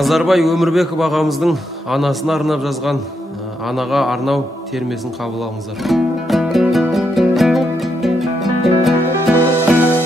базарбай өмірбеков ағамыздың анасына арнап жазған анаға арнау термесін қабыл алыңыздар.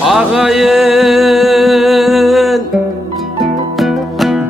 Ағайын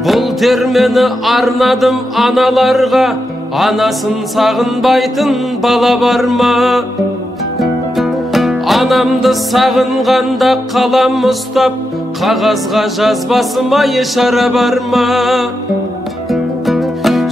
бұл термені арнадым аналарға. Анасын сағынбайтын бала бар ма анамды сағынғанда қалам ұстап қағазға жазбасыма ешара бар ма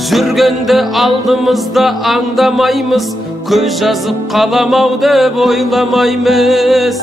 жүргенде алдымызда аңдамаймыз көз жазып қаламау деп ойламаймыз.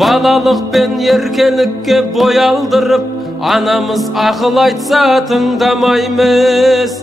Балалық пен еркелікке бой алдырып анамыз ақыл айтса тыңдамаймыз.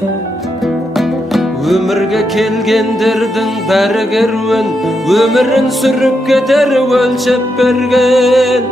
Өмірге келгендердің бәрі керуен өмірін сүріп кетер өлшеп берген.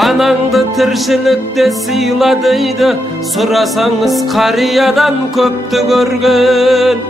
Анаңды тіршілікте сыйла дейді сұрасаңыз қариядан көпті көрген.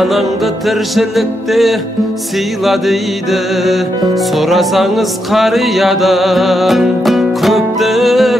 Анаңды тіршілікте сыйла дейді сұрасаңыз қариядан көпті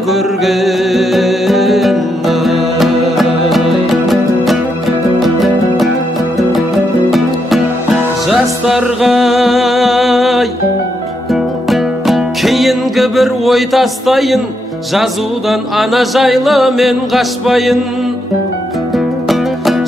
көрген. Жастарға кейінгі бір ой тастайын жазудан ана жайлы мен қашпайын.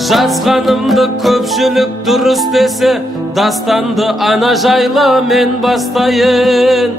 Жазғанымды көпшілік дұрыс десе дастанды ана жайлы мен бастайын.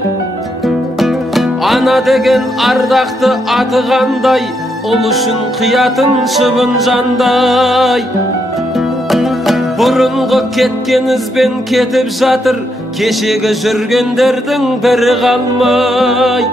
Ана деген ардақты аты қандай ұл үшін қиятын шыбын жандай. Бұрынғы кеткен ізбен кетіп жатыр. Кешегі жүргендердің бірі қалмай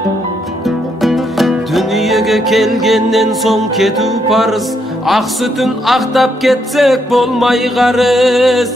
дүниеге келгеннен соң кету парыз. Ақ сүтін ақтап кетсек болмай қарыз.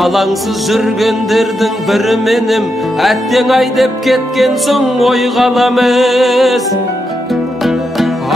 Алаңсыз жүргендердің бірі менем әттең ай деп кеткен соң ой қаламыз.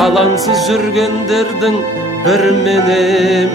Алаңсыз жүргендердің бір менем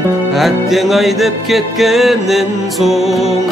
әттең ай деп кеткеннен соң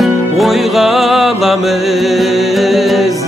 ойға аламыз.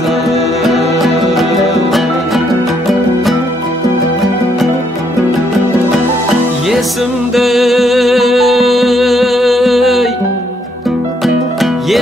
Есімде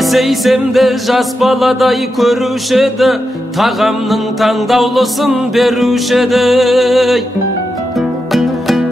есейсем де жас баладай көруші еді тағамның таңдаулысын беруші еді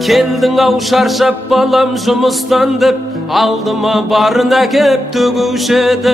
келдің ау шаршап балам жұмыстан деп алдыма барын әкеп төгуші еді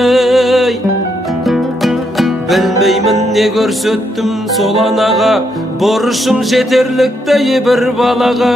білмеймін не көрсеттім сол анаға борышым жетерліктей бір балаға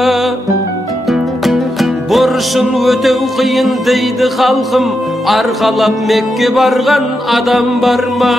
борышын өтеу қиын дейді халқым арқалап мекке барған адам бар ма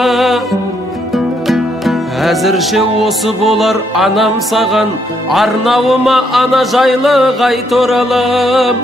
әзірше осы болар анам саған. Арнауыма ана жайлы қайта оралам.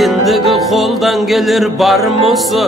Ендігі қолдан келер барым осы.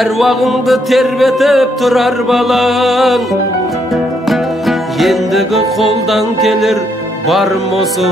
Әруағыңды тербетіп тұрар балаң. Ендігі қолдан келер барым осы.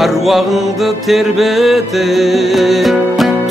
Аруағыңды тербетіп.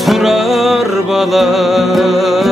Тұрар балаң